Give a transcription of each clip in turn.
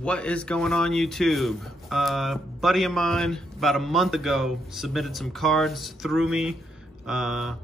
What is going on YouTube? Uh, buddy of mine about a month ago submitted some cards through me uh,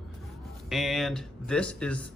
and this is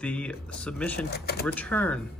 the submission return.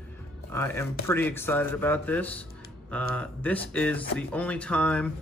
I am pretty excited about this. Uh, this is the only time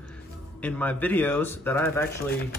in my videos that I've actually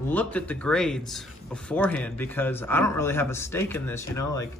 looked at the grades beforehand because I don't really have a stake in this, you know, like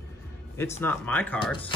it's not my cards.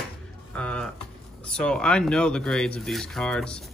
So I know the grades of these cards,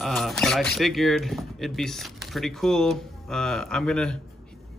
uh, but I figured it'd be pretty cool. Uh, I'm gonna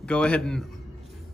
go ahead and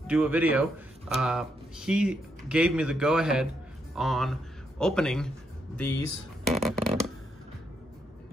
do a video. Uh, he gave me the go ahead on opening these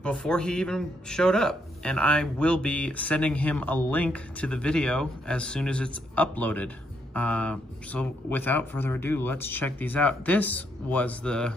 before he even showed up. And I will be sending him a link to the video as soon as it's uploaded. Uh, so without further ado, let's check these out. This was the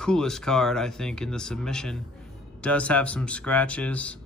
coolest card, I think, in the submission. Does have some scratches.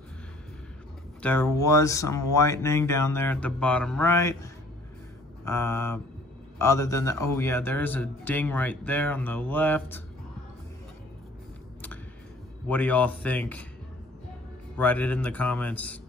There was some whitening down there at the bottom right. Uh, other than that, oh yeah, there is a ding right there on the left. What do y'all think? Write it in the comments.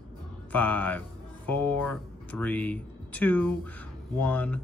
Five, four, three, two, one.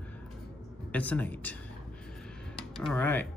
It's an eight. All right.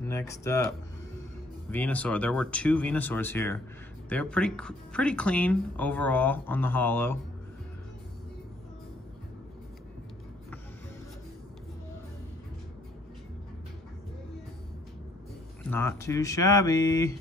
Next up, Venusaur. There were two Venusaurs here. They're pretty pretty clean overall on the holo. Not too shabby.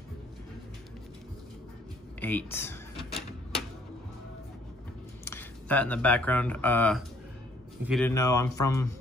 Eight. That in the background, uh, if you didn't know, I'm from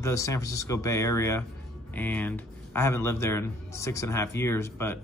the San Francisco Bay Area and I haven't lived there in six and a half years, but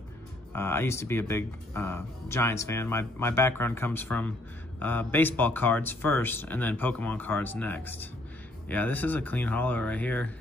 uh, I used to be a big uh, Giants fan. My, my background comes from uh, baseball cards first and then Pokemon cards next. Yeah, this is a clean holo right here.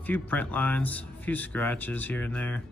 A few print lines, a few scratches here and there.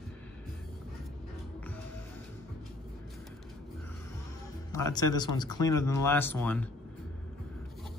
I'd say this one's cleaner than the last one,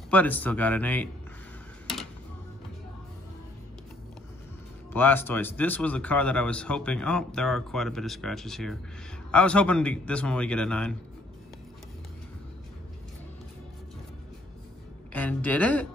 but it's still got an 8. Blastoise. This was the card that I was hoping... Oh, there are quite a bit of scratches here. I was hoping to, this one would get a 9. And did it?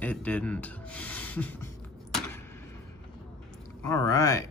It didn't. All right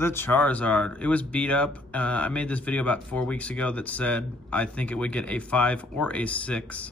the Charizard. It was beat up. Uh, I made this video about four weeks ago that said I think it would get a five or a six.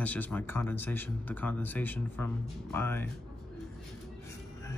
That's just my condensation, the condensation from my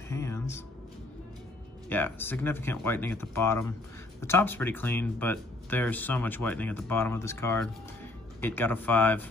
hands. Yeah, significant whitening at the bottom. The top's pretty clean, but there's so much whitening at the bottom of this card. It got a five.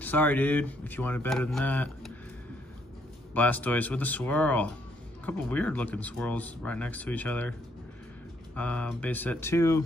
Sorry, dude, if you wanted better than that. Blastoise with a swirl. A couple weird looking swirls right next to each other. Uh, base set two.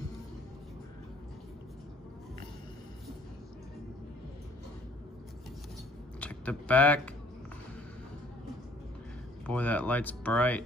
The back. Boy, that light's bright.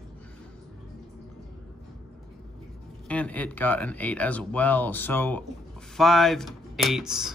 And it got an eight as well. So five eights.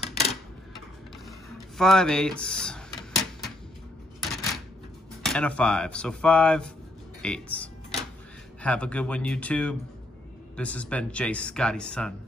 Five eights and a five. So five eights. Have a good one, YouTube. This has been Jay Scotty Son.